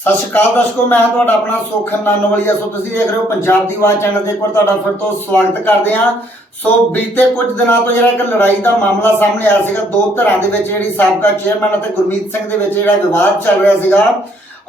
ਸਤਿ ਸ਼੍ਰੀ ਅਕਾਲ ਦਰਸ਼ਕੋ, ਮੈਂ ਤੁਹਾਡਾ ਆਪਣਾ ਸੋਖਨ ਨਾਨੋਵਾਲੀਆ। ਸੋ ਤੁਸੀਂ ਦੇਖ ਰਹੇ ਹੋ ਪੰਜਾਬ ਦੀ ਆਵਾਜ਼ ਚੈਨਲ ਤੇ ਇੱਕ ਤੁਹਾਡਾ ਫਿਰ ਤੋਂ ਸਵਾਗਤ ਕਰਦੇ ਹਾਂ। ਸੋ ਬੀਤੇ ਕੁਝ ਦਿਨਾਂ ਤੋਂ ਜਿਹੜਾ ਇੱਕ ਲੜਾਈ ਦਾ ਮਾਮਲਾ ਸਾਹਮਣੇ ਆਇਆ ਸੀਗਾ, ਦੋ ਧਿਰਾਂ ਦੇ ਵਿੱਚ ਜਿਹੜੀ ਸਾਬਕਾ ਚੇਅਰਮੈਨ ਅਤੇ ਗੁਰਮੀਤ ਸਿੰਘ ਦੇ ਵਿੱਚ ਜਿਹੜਾ ਵਿਵਾਦ ਚੱਲ ਰਿਹਾ ਸੀਗਾ।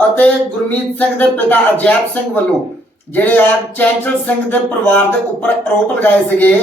ਅਤੇ ਗੁਰਮੀਤ ਸਿੰਘ ਦੇ ਪਿਤਾ ਅਜੈਬ ਸਿੰਘ ਵੱਲੋਂ ਜਿਹੜੇ ਆ ਚੈਂਚਲ ਸਿੰਘ ਦੇ ਪਰਿਵਾਰ ਦੇ ਉੱਪਰ ਆਰੋਪ ਲਗਾਏ ਸੀਗੇ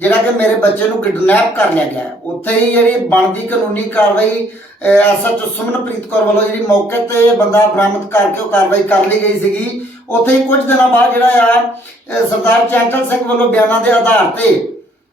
ਜਿਹੜਾ ਕਿ ਮੇਰੇ ਬੱਚੇ ਨੂੰ ਕਿਡਨੈਪ ਕਰ ਲਿਆ ਗਿਆ ਉੱਥੇ ਹੀ ਜਿਹੜੀ ਬਣਦੀ ਕਾਨੂੰਨੀ ਕਾਰਵਾਈ ਐਸਐਚ ਸੁਮਨਪ੍ਰੀਤ ਕੌਰ ਵੱਲੋਂ ਜਿਹੜੀ ਮੌਕੇ ਤੇ ਬੰਦਾ ਬਰਾਮਦ ਕਰਕੇ ਉਹ ਕਾਰਵਾਈ ਕਰ ਲਈ ਗਈ ਸੀਗੀ। ਉੱਥੇ ਹੀ ਕੁਝ ਦਿਨਾਂ ਬਾਅਦ ਜਿਹੜਾ ਆ ਸਰਦਾਰ ਚੈਂਚਲ ਸਿੰਘ ਵੱਲੋਂ ਬਿਆਨਾਂ ਦੇ ਆਧਾਰ ਤੇ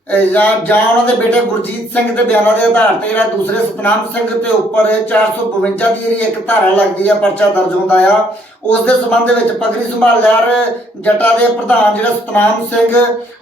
ਜਾਂ ਜਾਂ ਉਹਨਾਂ ਦੇ ਬੇਟੇ ਗੁਰਜੀਤ ਸਿੰਘ ਦੇ ਬਿਆਨਾਂ ਦੇ ਆਧਾਰ ਤੇ ਜਿਹੜਾ ਦੂਸਰੇ ਸਤਨਾਮ ਸਿੰਘ ਤੇ ਉੱਪਰ 452 ਦੀ ਜਿਹੜੀ ਇੱਕ ਧਾਰਾ ਲੱਗਦੀ ਆ, ਪਰਚਾ ਦਰਜ ਹੁੰਦਾ ਆ, ਉਸ ਦੇ ਸਬੰਧ ਵਿੱਚ ਪਗੜੀ ਸੰਭਾਲ ਲਹਿਰ ਜੱਟਾ ਦੇ ਪ੍ਰਧਾਨ ਜਿਹੜਾ ਸਤਨਾਮ ਸਿੰਘ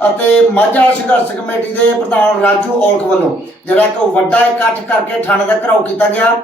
ਅਤੇ ਮਾਝਾ ਸੰਘਰਸ਼ ਕਮੇਟੀ ਦੇ ਪ੍ਰਧਾਨ ਰਾਜੂ ਔਲਖ ਵੱਲੋਂ ਜਿਹੜਾ ਇੱਕ ਵੱਡਾ ਇਕੱਠ ਕਰਕੇ ਥਾਣੇ ਦਾ ਘਰਾਓ ਕੀਤਾ ਗਿਆ।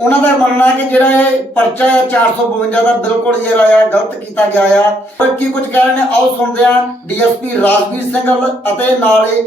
ਉਹਨਾਂ ਦਾ ਮੰਨਣਾ ਹੈ ਕਿ ਜਿਹੜਾ ਇਹ ਪਰਚਾ ਹੈ 452 ਦਾ ਬਿਲਕੁਲ ਜਿਹੜਾ ਆ ਗਲਤ ਕੀਤਾ ਗਿਆ ਆ। ਪਰ ਕੀ ਕੁਝ ਕਹਿ ਰਹੇ ਨੇ, ਆਓ ਸੁਣਦੇ ਹਾਂ ਡੀਐਸਪੀ ਰਾਜਵੀਰ ਸਿੰਘ ਅਤੇ ਨਾਲ ਹੀ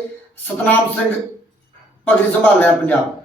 ਸਤਨਾਮ ਸਿੰਘ ਪਗੜੀ ਸੰਭਾਲਿਆ ਪੰਜਾਬ।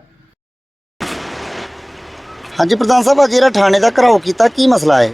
ਹਾਂਜੀ, ਪ੍ਰਧਾਨ ਸਾਹਿਬ, ਅੱਜ ਜਿਹੜਾ ਥਾਣੇ ਦਾ ਘਰਾਓ ਕੀਤਾ, ਕੀ ਮਸਲਾ ਹੈ?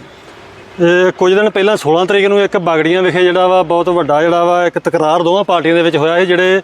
ਇਹ ਕੁਝ ਦਿਨ ਪਹਿਲਾਂ 16 ਤਰੀਕ ਨੂੰ ਇੱਕ ਬਾਗੜੀਆਂ ਵਿਖੇ ਜਿਹੜਾ ਵਾ, ਬਹੁਤ ਵੱਡਾ ਜਿਹੜਾ ਵਾ, ਇੱਕ ਤਕਰਾਰ ਦੋਵਾਂ ਪਾਰਟੀਆਂ ਦੇ ਵਿੱਚ ਹੋਇਆ ਸੀ, ਜਿਹੜੇ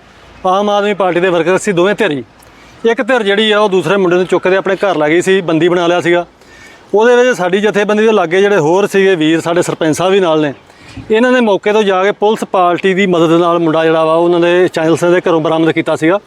ਆਮ ਆਦਮੀ ਪਾਰਟੀ ਦੇ ਵਰਕਰ ਸੀ, ਦੋਵੇਂ ਧਿਰੀ ਇੱਕ ਧਿਰ ਜਿਹੜੀ ਆ ਉਹ ਦੂਸਰੇ ਮੁੰਡੇ ਨੂੰ ਚੁੱਕ ਕੇ ਆਪਣੇ ਘਰ ਲੈ ਗਈ ਸੀ ਬੰਦੀ ਬਣਾ ਲਿਆ ਸੀਗਾ। ਉਹਦੇ ਵਿੱਚ ਸਾਡੀ ਜਥੇਬੰਦੀ ਦੇ ਲਾਗੇ ਜਿਹੜੇ ਹੋਰ ਸੀਗੇ ਵੀਰ ਸਾਡੇ ਸਰਪੰਚ ਸਾਹਿਬ ਵੀ ਨਾਲ ਨੇ। ਇਹਨਾਂ ਨੇ ਮੌਕੇ ਤੋਂ ਜਾ ਕੇ ਪੁਲਿਸ ਪਾਰਟੀ ਦੀ ਮਦਦ ਨਾਲ ਮੁੰਡਾ ਜਿਹੜਾ ਵਾ ਉਹਨਾਂ ਦੇ ਚਾਈਲਸ ਦੇ ਘਰੋਂ ਬਰਾਮਦ ਕੀਤਾ ਸੀਗਾ।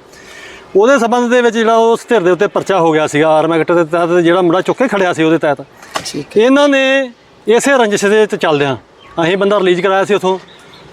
ਉਹਦੇ ਸਬੰਧ ਦੇ ਵਿੱਚ ਜਿਹੜਾ ਉਸ ਧਿਰ ਦੇ ਉੱਤੇ ਪਰਚਾ ਹੋ ਗਿਆ ਸੀਗਾ ਆਰਮ ਐਕਟ ਦੇ ਤਹਿਤ ਜਿਹੜਾ ਮੁੰਡਾ ਚੁੱਕ ਕੇ ਖੜਿਆ ਸੀ ਉਹਦੇ ਤਹਿਤ। ਇਹਨਾਂ ਨੇ ਇਸੇ ਰੰਜਿਸ਼ ਦੇ ਵਿੱਚ ਚੱਲਦਿਆਂ ਅਸੀਂ ਬੰਦਾ ਰਿਲੀਜ਼ ਕਰਾਇਆ ਸੀ ਉਥੋਂ।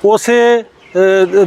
ਉਸੇ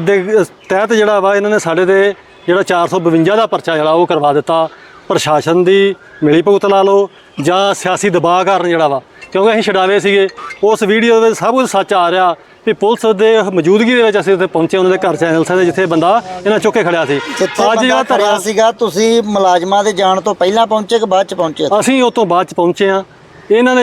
ਦੇ ਤਹਿਤ ਜਿਹੜਾ ਵਾ ਇਹਨਾਂ ਨੇ ਸਾਡੇ ਤੇ ਜਿਹੜਾ 452 ਦਾ ਪਰਚਾ ਜਿਹੜਾ ਉਹ ਕਰਵਾ ਦਿੱਤਾ ਪ੍ਰਸ਼ਾਸਨ ਦੀ ਮਿਲੀ ਭੁਗਤ ਲਾ ਲਓ ਜਾਂ ਸਿਆਸੀ ਦਬਾਅ ਕਾਰਨ ਜਿਹੜਾ ਵਾ ਕਿਉਂਕਿ ਅਸੀਂ ਛਡਾਵੇ ਸੀਗੇ ਉਸ ਵੀਡੀਓ ਦੇ ਵਿੱਚ ਸਭ ਕੁਝ ਸੱਚ ਆ ਰਿਹਾ ਵੀ ਪੁਲਿਸ ਦੇ ਮੌਜੂਦਗੀ ਦੇ ਵਿੱਚ ਅਸੀਂ ਉੱਥੇ ਪਹੁੰਚੇ ਉਹਨਾਂ ਦੇ ਘਰ ਚੈਨਲ ਦੇ ਜਿੱਥੇ ਬੰਦਾ ਇਹਨਾਂ ਚੁੱਕ ਕੇ ਖੜਿਆ ਸੀ। ਅੱਜ ਜਿਹੜਾ ਧਰਨਾ ਸੀਗਾ ਤੁਸੀਂ ਮੁਲਾਜ਼ਮਾਂ ਦੇ ਜਾਣ ਤੋਂ ਪਹਿਲਾਂ ਪਹੁੰਚੇ ਕਿ ਬਾਅਦ ਚ ਪਹੁੰਚੇ? ਅਸੀਂ ਉਸ ਤੋਂ ਬਾਅਦ ਚ ਪਹੁੰਚੇ ਆ ਇਹਨਾਂ ਨੇ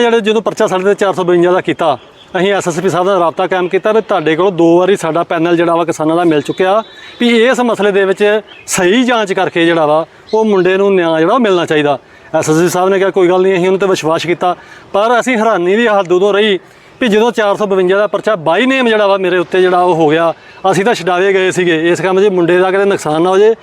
ਜਿਹੜੇ ਜਦੋਂ ਪਰਚਾ ਸਾਡੇ ਤੇ 452 ਦਾ ਕੀਤਾ ਅਸੀਂ ਐਸਐਸਪੀ ਸਾਹਿਬ ਨਾਲ ਰਾਬਤਾ ਕਾਇਮ ਕੀਤਾ ਵੀ ਤੁਹਾਡੇ ਕੋਲ ਦੋ ਵਾਰੀ ਸਾਡਾ ਪੈਨਲ ਜਿਹੜਾ ਵਾ ਕਿਸਾਨਾਂ ਦਾ ਮਿਲ ਚੁੱਕਿਆ ਵੀ ਇਸ ਮਸਲੇ ਦੇ ਵਿੱਚ ਸਹੀ ਜਾਂਚ ਕਰਕੇ ਜਿਹੜਾ ਵਾ ਉਹ ਮੁੰਡੇ ਨੂੰ ਨਿਆਂ ਜਿਹੜਾ ਉਹ ਮਿਲਣਾ ਚਾਹੀਦਾ। ਐਸਐਸਪੀ ਸਾਹਿਬ ਨੇ ਕਿਹਾ, ਕੋਈ ਗੱਲ ਨਹੀਂ, ਅਸੀਂ ਉਹਨਾਂ ਤੇ ਵਿਸ਼ਵਾਸ ਕੀਤਾ। ਪਰ ਅਸੀਂ ਹੈਰਾਨੀ ਦੀ ਹੱਦ ਉਦੋਂ ਰਹੀ ਵੀ ਜਦੋਂ 452 ਦਾ ਪਰਚਾ ਬਾਈ ਨੇਮ ਜਿਹੜਾ ਵਾ ਮੇਰੇ ਉੱਤੇ ਜਿਹੜਾ ਉਹ ਹੋ ਗਿਆ, ਅਸੀਂ ਤਾਂ ਛਡਾਵੇ ਗਏ ਸੀਗੇ। ਇਸ ਕੰਮ 'ਚ ਮੁੰਡੇ ਦਾ ਕਿਤੇ ਨੁਕਸਾਨ ਨਾ ਹੋ ਜੇ,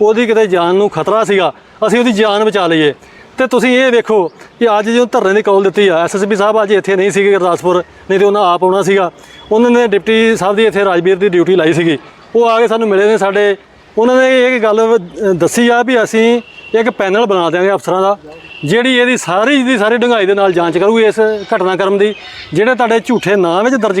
ਉਹਦੀ ਕਿਤੇ ਜਾਨ ਨੂੰ ਖਤਰਾ ਸੀਗਾ, ਅਸੀਂ ਉਹਦੀ ਜਾਨ ਬਚਾ ਲਈਏ। ਤੇ ਤੁਸੀਂ ਇਹ ਵੇਖੋ ਕਿ ਅੱਜ ਜੋ ਧਰਨੇ ਦੀ ਕਾਲ ਦਿੱਤੀ ਆ ਐਸਐਸਪੀ ਸਾਹਿਬ ਅੱਜ ਇੱਥੇ ਨਹੀਂ ਸੀਗੇ ਗੁਰਦਾਸਪੁਰ, ਨਹੀਂ ਤੇ ਉਹਨਾਂ ਆਪ ਆਉਣਾ ਸੀਗਾ। ਉਹਨਾਂ ਨੇ ਡਿਪਟੀ ਸਾਹਿਬ ਦੀ ਇੱਥੇ ਰਾਜਵੀਰ ਦੀ ਡਿਊਟੀ ਲਾਈ ਸੀਗੀ। ਉਹ ਆ ਕੇ ਸਾਨੂੰ ਮਿਲੇ ਨੇ ਸਾਡੇ। ਉਹਨਾਂ ਨੇ ਇਹ ਗੱਲ ਦੱਸੀ ਆ ਵੀ ਅਸੀਂ ਇੱਕ ਪੈਨਲ ਬਣਾ ਦਿਆਂਗੇ ਅਫਸਰਾਂ ਦਾ, ਜਿਹੜੀ ਇਹਦੀ ਸਾਰੀ ਦੀ ਸਾਰੀ ਡੂੰਘਾਈ ਦੇ ਨਾਲ ਜਾਂਚ ਕਰੂਗੀ ਇਸ ਘਟਨਾਕ੍ਰਮ ਦੀ। ਜਿਹੜੇ ਤੁਹਾਡੇ ਝੂਠੇ ਨਾਂ ਵਿੱਚ ਦਰਜ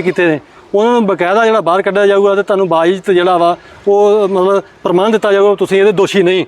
ਕੀਤੇ ਨੇ, ਉਹਨਾਂ ਨੂੰ ਬਕਾਇਦਾ ਜਿਹੜਾ ਬਾਹਰ ਕੱਢਿਆ ਜਾਊਗਾ ਤੇ ਤੁਹਾਨੂੰ ਬਾਈਜ਼ਤ ਜਿਹੜਾ ਵਾ, ਉਹ ਮਤਲਬ ਪ੍ਰਮਾਣ ਦਿੱਤਾ ਜਾਊਗਾ, ਤੁਸੀਂ ਇਹਦੇ ਦੋਸ਼ੀ ਨਹੀਂ।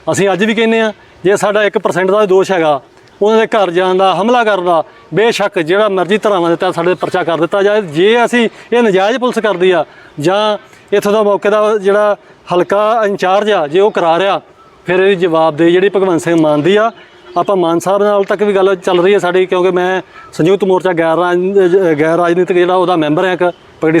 ਅਸੀਂ ਅੱਜ ਵੀ ਕਹਿੰਦੇ ਆ ਜੇ ਸਾਡਾ 1% ਦਾ ਦੋਸ਼ ਹੈਗਾ, ਉਹਨਾਂ ਦੇ ਘਰ ਜਾਣ ਦਾ, ਹਮਲਾ ਕਰਨ ਦਾ, ਬੇਸ਼ੱਕ ਜਿਹੜਾ ਮਰਜ਼ੀ ਧਰਾਵਾਂ ਦਿੱਤਾ ਸਾਡੇ ਪਰਚਾ ਕਰ ਦਿੱਤਾ ਜਾਏ, ਜੇ ਅਸੀਂ ਇਹ ਨਜਾਇਜ਼ ਪੁਲਿਸ ਕਰਦੀ ਆ, ਜਾਂ ਇੱਥੋਂ ਦਾ ਮੌਕੇ ਦਾ ਜਿਹੜਾ ਹਲਕਾ ਇੰਚਾਰਜ ਆ, ਜੇ ਉਹ ਕਰਾ ਰਿਹਾ, ਫਿਰ ਇਹਦੀ ਜਵਾਬਦੇਹੀ ਜਿਹੜੀ ਭਗਵੰਤ ਸਿੰਘ ਮਾਨ ਦੀ ਆ। ਆਪਾਂ ਮਾਨ ਸਾਹਿਬ ਨਾਲ ਤੱਕ ਵੀ ਗੱਲ ਚੱਲ ਰਹੀ ਹੈ ਸਾਡੀ, ਕਿਉਂਕਿ ਮੈਂ ਸੰਯੁਕਤ ਮੋਰਚਾ ਗੈਰ ਰਾਜ- ਗੈਰ ਰਾਜਨੀਤਿਕ ਜਿਹੜਾ ਉਹਦਾ ਮੈਂਬਰ ਹਾਂ ਇੱਕ। ਪਗੜੀ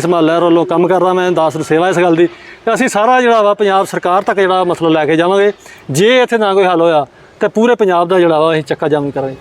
ਸੰਭਾਲਿਆ ਵੱਲੋਂ ਕੰਮ ਕਰ ਮੈਂ ਦਾਸ ਸੇਵਾ ਇਸ ਗੱਲ ਦੀ। ਤੇ ਅਸੀਂ ਸਾਰਾ ਜਿਹੜਾ ਵਾ ਪੰਜਾਬ ਸਰਕਾਰ ਤੱਕ ਜਿਹੜਾ ਮਸਲਾ ਲੈ ਕੇ ਜਾਵਾਂਗੇ। ਜੇ ਇੱਥੇ ਨਾ ਕੋਈ ਹੱਲ ਹੋਇਆ, ਤੇ ਪੂਰੇ ਪੰਜਾਬ ਦਾ ਜਿਹੜਾ ਵਾ ਅਸੀਂ ਚੱਕਾ ਜਾਮ ਕਰਾਂਗੇ।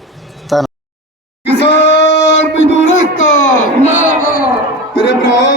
ਕਿਸਾਨ ਮਜ਼ਦੂਰ ਏਕਤਾ ਮੇਰੇ ਭਰਾਓ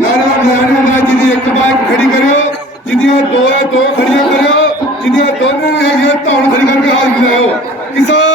ਨਾਰਾ ਨਾਰਾ ਨਾ ਜਿਹਦੀ ਇੱਕ ਬਾਈਕ ਖੜੀ ਕਰਿਓ, ਜਿਹਦੀਆਂ ਦੋ ਹੈ ਦੋ ਖੜੀਆਂ ਕਰਿਓ, ਜਿਹਦੀਆਂ ਦੋਨੇ ਹੈਗੀਆਂ ਧੌਣ ਖੜੀ ਕਰਕੇ ਹਾਲ ਮਿਲਾਓ ਕਿਸਾਨ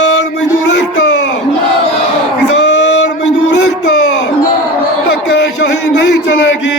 नहीं चलेगी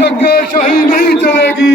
धक्का शाही नहीं चलेगी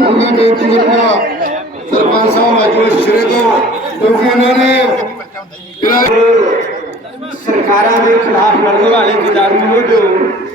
मैं बेनती करूंगा सरपंच साहब अजमेर श्रे दो क्योंकि उन्होंने सरकार के खिलाफ लड़न वाले किरदार निभाओ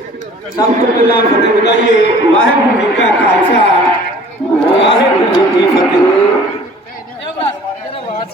सब तो पहला फतेह बताइए वाहेगुरु जी का खालसा वाहेगुरु जी की फतेह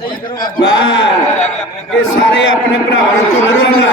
ਵਾਹ ਇਹ ਸਾਰੇ ਆਪਣੇ ਭਰਾਵਾਂ ਨੂੰ ਚੁਣਨਾ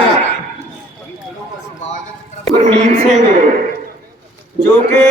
ਗੁਰਮੀਤ ਸਿੰਘ ਜੋ ਕਿ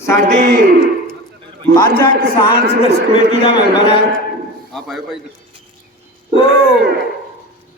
ਸਾਡੀ ਮਾਝਾ ਕਿਸਾਨ ਸੰਘਰਸ਼ ਕਮੇਟੀ ਦਾ ਮੈਂਬਰ ਹੈ। ਉਹ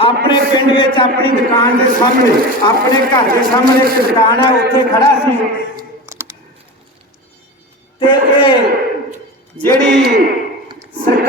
ਆਪਣੇ ਪਿੰਡ ਵਿੱਚ ਆਪਣੀ ਦੁਕਾਨ ਦੇ ਸਾਹਮਣੇ ਆਪਣੇ ਘਰ ਦੇ ਸਾਹਮਣੇ ਇੱਕ ਦੁਕਾਨ ਹੈ ਉੱਥੇ ਖੜਾ ਸੀ। ਤੇ ਇਹ ਜਿਹੜੀ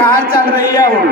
ਸਰਕਾਰ ਚੱਲ ਰਹੀ ਹੈ ਹੁਣ।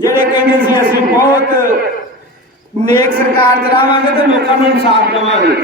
ਜਿਹੜੇ ਕਹਿੰਦੇ ਸੀ ਅਸੀਂ ਬਹੁਤ ਨੇਕ ਸਰਕਾਰ ਚਲਾਵਾਂਗੇ ਤੇ ਲੋਕਾਂ ਨੂੰ ਇਨਸਾਫ ਦੇਵਾਂਗੇ।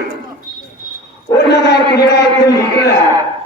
ਉਹਨਾਂ ਦਾ ਇੱਕ ਜਿਹੜਾ ਇੱਥੇ ਲੀਡਰ ਹੈ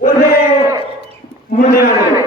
ਉਹਦੇ ਮੁੰਡਿਆਂ ਨੇ,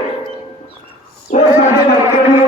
ਉਹ ਸਾਡੇ ਵਰਕਰ ਨੂੰ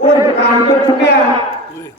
ਉਹ ਦੁਕਾਨ ਤੋਂ ਚੁੱਕਿਆ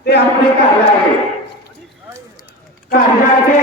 ਤੇ ਆਪਣੇ ਘਰ ਲੈ ਗਏ। ਘਰ ਜਾ ਕੇ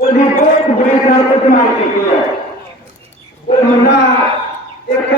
ਉਹਦੀ ਬਹੁਤ ਬੁਰੀ ਤਰ੍ਹਾਂ ਕੁੱਟਮਾਰ ਕੀਤੀ ਹੈ ਉਹ ਮੁੰਡਾ ਇੱਕ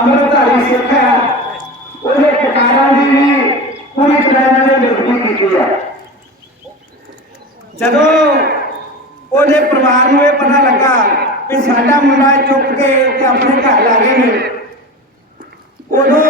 ਅੰਮ੍ਰਿਤਧਾਰੀ ਸਿੱਖ ਹੈ। ਉਹਦੇ ਟਕਾਰਾਂ ਦੀ ਵੀ ਪੂਰੀ ਤਰ੍ਹਾਂ ਇਹਨਾਂ ਨੇ ਕੀਤੀ ਹੈ ਜਦੋਂ ਉਹਦੇ ਪਰਿਵਾਰ ਨੂੰ ਇਹ ਪਤਾ ਲੱਗਾ ਕਿ ਸਾਡਾ ਮੁੰਡਾ ਚੁੱਕ ਕੇ ਤੇ ਆਪਣੇ ਘਰ ਲਾ ਗਏ ਨੇ, ਉਦੋਂ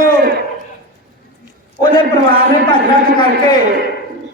ਉਹਦੇ ਪਰਿਵਾਰ ਨੇ ਭੱਜ ਭੱਜ ਕਰਕੇ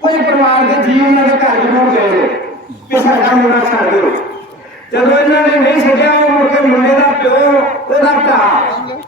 ਕੋਈ ਪਰਿਵਾਰ ਦੇ ਜੀਵ ਉਹਨਾਂ ਦੇ ਘਰ ਨੂੰ ਗਏ ਕਿ ਸਾਡਾ ਮੁੰਡਾ ਛੱਡ ਦਿਓ। ਜਦੋਂ ਇਹਨਾਂ ਨੇ ਨਹੀਂ ਛੱਡਿਆ, ਉਹ ਮੁੰਡੇ ਦਾ ਪਿਓ, ਉਹਦਾ ਭਰਾ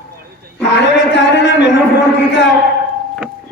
ਥਾਣੇ ਵਿੱਚ ਆ ਰਹੇ ਨੇ ਮੈਨੂੰ ਫੋਨ ਕੀਤਾ।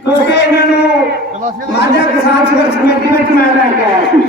ਕਿਉਂਕਿ ਇਹਨਾਂ ਨੂੰ ਮਾਝਾ ਕਿਸਾਨ ਸੰਘਰਸ਼ ਕਮੇਟੀ ਵਿੱਚ ਮੈਂ ਲੈ ਕੇ ਆਇਆ ਸੀ।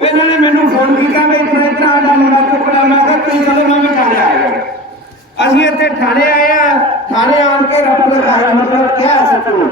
ਇਹਨਾਂ ਨੇ ਮੈਨੂੰ ਫੋਨ ਕੀਤਾ ਵੀ ਇਤਨਾ ਇਤਨਾ ਆਡਾ ਮੁੰਡਾ ਚੁੱਕਣਾ ਮੈਂ ਕਿਹਾ, ਤੁਸੀਂ ਚਲੋ, ਮੈਂ ਵੀ ਥਾਣੇ ਆ ਗਿਆ। ਅਸੀਂ ਇੱਥੇ ਥਾਣੇ ਆਏ ਆ। ਥਾਣੇ ਆਣ ਕੇ ਰੱਬ ਦਾ ਮਤਲਬ ਕਿਹਾ ਸੱਚੂ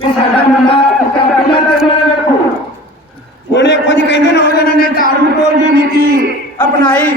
ਕਿ ਸਾਡਾ ਮੁੰਡਾ ਕੁੱਤਾ ਪਹਿਲਾਂ ਤਾਂ ਇਹਨਾਂ ਵੇਖੋ। ਉਹਨੇ ਕੁਝ ਕਹਿੰਦੇ ਨੇ ਉਹਨਾਂ ਨੇ ਟਾਲ ਨੀਤੀ ਅਪਣਾਈ।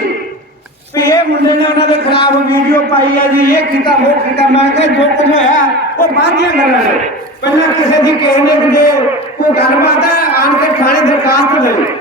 ਇਹ ਮੁੰਡੇ ਨੇ ਉਹਨਾਂ ਦੇ ਖਿਲਾਫ ਵੀਡੀਓ ਪਾਈ ਹੈ ਜੀ, ਇਹ ਕੀਤਾ, ਉਹ ਕੀਤਾ। ਮੈਂ ਕਿਹਾ ਜੋ ਕੁਝ ਹੋਇਆ, ਉਹ ਬਾਅਦ ਦੀਆਂ ਗੱਲਾਂ ਨੇ। ਪਹਿਲਾਂ ਕਿਸੇ ਦੀ ਕਿਸੇ ਨੇ ਕਿਤੇ ਕੋਈ ਗੱਲਬਾਤ ਹੈ ਆਣ ਕੇ ਥਾਣੇ ਦਰਖਾਸਤ ਦੇ।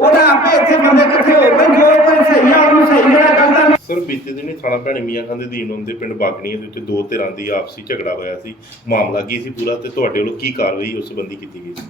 ਉਹਦਾ ਆਪੇ ਇੱਥੇ ਬੰਦੇ ਇਕੱਠੇ ਹੋ ਕੇ ਜੋ ਕੋਈ ਸਹੀ ਆ, ਉਹਨੂੰ ਸਹੀ ਜਿਹੜਾ ਕਰਦਾ ਸਰ, ਬੀਤੇ ਦਿਨੀ ਥਾਣਾ ਭੈਣੀ ਮੀਆਂ ਖਾਂ ਦੇ ਦੀਨ ਹੁੰਦੇ ਪਿੰਡ ਬਾਗਣੀਆਂ ਦੇ ਉੱਤੇ ਦੋ ਧਿਰਾਂ ਦੀ ਆਪਸੀ ਝਗੜਾ ਹੋਇਆ ਸੀ। ਮਾਮਲਾ ਕੀ ਸੀ ਪੂਰਾ ਤੇ ਤੁਹਾਡੇ ਵੱਲੋਂ ਕੀ ਕਾਰਵਾਈ ਉਸ ਸੰਬੰਧੀ ਕੀਤੀ ਗਈ ਸੀ?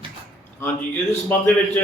ਹਾਂਜੀ, ਇਹਦੇ ਸੰਬੰਧ ਦੇ ਵਿੱਚ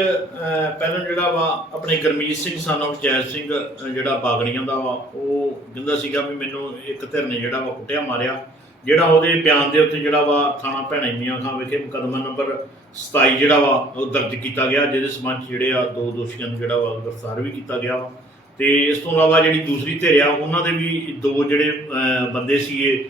ਪਹਿਲਾਂ ਜਿਹੜਾ ਵਾ, ਆਪਣੇ ਗਰਮੀਤ ਸਿੰਘ ਸਨ ਸਾਨੂੰ ਜੈ ਸਿੰਘ ਜਿਹੜਾ ਬਾਗੜੀਆਂ ਦਾ ਵਾ, ਉਹ ਕਹਿੰਦਾ ਸੀਗਾ ਵੀ ਮੈਨੂੰ ਇੱਕ ਧਿਰ ਨੇ ਜਿਹੜਾ ਵਾ ਕੁੱਟਿਆ, ਮਾਰਿਆ, ਜਿਹੜਾ ਉਹਦੇ ਬਿਆਨ ਦੇ ਉੱਤੇ ਜਿਹੜਾ ਵਾ ਥਾਣਾ ਭੈਣਾ ਮੀਆਂ ਖਾਂ ਵਿਖੇ ਮੁਕੱਦਮਾ ਨੰਬਰ 27 ਜਿਹੜਾ ਵਾ, ਉਹ ਦਰਜ ਕੀਤਾ ਗਿਆ, ਜਿਹਦੇ ਸੰਬੰਧ 'ਚ ਜਿਹੜੇ ਆ ਦੋ ਦੋਸ਼ੀਆਂ ਨੂੰ ਜਿਹੜਾ ਵਾ ਗ੍ਰਿਫਤਾਰ ਵੀ ਕੀਤਾ ਗਿਆ ਵਾ। ਤੇ ਇਸ ਤੋਂ ਇਲਾਵਾ ਜਿਹੜੀ ਦੂਸਰੀ ਧਿਰ ਆ, ਉਹਨਾਂ ਦੇ ਵੀ ਦੋ ਜਿਹੜੇ ਬੰਦੇ ਸੀਗੇ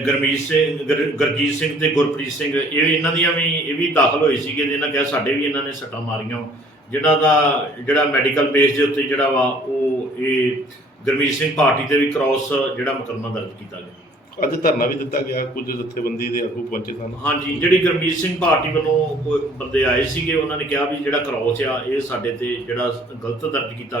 ਗਰਮੀਤ ਸਿੰਘ ਗੁਰ- ਗੁਰਜੀਤ ਸਿੰਘ ਤੇ ਗੁਰਪ੍ਰੀਤ ਸਿੰਘ ਇਹ ਵੀ ਇਹਨਾਂ ਦੀਆਂ ਵੀ ਇਹ ਵੀ ਦਾਖਲ ਹੋਏ ਸੀਗੇ ਜਿਹਨਾਂ ਕਿਹਾ ਸਾਡੇ ਵੀ ਇਹਨਾਂ ਨੇ ਸੱਟਾਂ ਮਾਰੀਆਂ। ਜਿਹਨਾਂ ਦਾ ਜਿਹੜਾ ਮੈਡੀਕਲ ਬੇਸ ਦੇ ਉੱਤੇ ਜਿਹੜਾ ਵਾ ਉਹ ਇਹ ਗੁਰਮੀਤ ਸਿੰਘ ਪਾਰਟੀ ਤੇ ਵੀ ਕ੍ਰਾਸ ਜਿਹੜਾ ਮੁਕੱਦਮਾ ਦਰਜ ਕੀਤਾ ਗਿਆ। ਅੱਜ ਧਰਨਾ ਵੀ ਦਿੱਤਾ ਗਿਆ ਕੁਝ ਜਥੇਬੰਦੀ ਦੇ ਆਗੂ ਪਹੁੰਚੇ ਸਨ। ਹਾਂਜੀ ਜਿਹੜੀ ਗੁਰਮੀਤ ਸਿੰਘ ਪਾਰਟੀ ਵੱਲੋਂ ਕੋਈ ਬੰਦੇ ਆਏ ਸੀਗੇ ਉਹਨਾਂ ਨੇ ਕਿਹਾ ਵੀ ਜਿਹੜਾ ਕ੍ਰਾਸ ਆ ਇਹ ਸਾਡੇ ਤੇ ਜਿਹੜਾ ਗਲਤ ਦਰਜ ਕੀਤਾ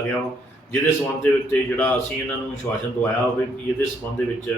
ਗਿਆ ਵਾ ਜਿਹਦੇ ਸਬੰਧ ਦੇ ਉੱਤੇ ਜਿਹੜਾ ਅਸੀਂ ਇਹਨਾਂ ਨੂੰ ਵਿਸ਼ਵਾਸਨ ਦਵਾਇਆ ਹੋਵੇ ਕਿ ਇਹਦੇ ਸਬੰਧ ਦੇ ਵਿੱਚ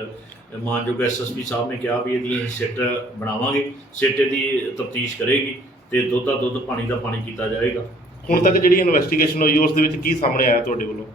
ਮਾਨਯੋਗ ਐਸਐਸਪੀ ਸਾਹਿਬ ਨੇ ਕਿਹਾ ਵੀ ਇਹਦੀ ਸਿੱਟ ਬਣਾਵਾਂਗੇ ਸਿੱਟ ਦੀ ਤਫਤੀਸ਼ ਕਰੇਗੀ ਤੇ ਦੁੱਧ ਦਾ ਦੁੱਧ ਪਾਣੀ ਦਾ ਪਾਣੀ ਕੀਤਾ ਜਾਏਗਾ। ਹੁਣ ਤੱਕ ਜਿਹੜੀ ਇਨਵੈਸਟੀਗੇਸ਼ਨ ਹੋਈ ਉਸ ਦੇ ਵਿੱਚ ਕੀ ਸਾਹਮਣੇ ਆਇਆ ਤੁਹਾਡੇ ਵੱਲੋਂ?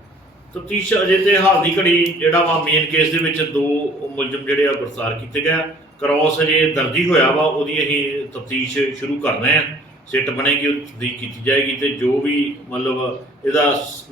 ਤਫਤੀਸ਼ ਅਜੇ ਤੇ ਹਾਲ ਦੀ ਘੜੀ ਜਿਹੜਾ ਵਾ ਮੇਨ ਕੇਸ ਦੇ ਵਿੱਚ ਦੋ ਮੁਲਜ਼ਮ ਜਿਹੜੇ ਆ ਗ੍ਰਿਫਤਾਰ ਕੀਤੇ ਗਏ। ਕ੍ਰਾਸ ਅਜੇ ਦਰਜੀ ਹੋਇਆ ਵਾ ਉਹਦੀ ਅਸੀਂ ਤਫਤੀਸ਼ ਸ਼ੁਰੂ ਕਰਨਾ ਹੈ। ਸਿੱਟ ਬਣੇਗੀ ਤਸਦੀਕ ਕੀਤੀ ਜਾਏਗੀ ਤੇ ਜੋ ਵੀ ਮਤਲਬ ਇਹਦਾ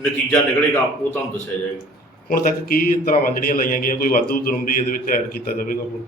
ਨਤੀਜਾ ਨਿਕਲੇਗਾ ਉਹ ਤੁਹਾਨੂੰ ਦੱਸਿਆ ਜਾਏਗਾ। ਹੁਣ ਤੱਕ ਕੀ ਧਾਰਾਵਾਂ ਜਿਹੜੀਆਂ ਲਾਈਆਂ ਗਈਆਂ ਕੋਈ ਵਾਧੂ ਜ਼ੁਰਮ ਵੀ ਇਹਦੇ ਵਿੱਚ ਐਡ ਕੀਤਾ ਜਾਵੇਗਾ ਹੁਣ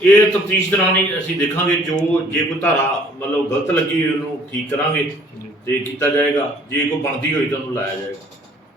ਇਹ ਤਫਤੀਸ਼ ਦੌਰਾਨ ਹੀ ਅਸੀਂ ਦੇਖਾਂਗੇ ਜੋ ਜੇ ਕੋਈ ਧਾਰਾ ਮਤਲਬ ਗਲਤ ਲੱਗੀ ਹੋਈ ਉਹਨੂੰ ਠੀਕ ਕਰਾਂਗੇ ਤੇ ਕੀਤਾ ਜਾਏਗਾ। ਜੇ ਕੋਈ ਬਣਦੀ ਹੋਈ ਤਾਂ ਉਹਨੂੰ ਲਾਇਆ ਜਾਏਗਾ।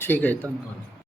ਠੀਕ ਹੈ ਜੀ ਧੰਨਵਾਦ।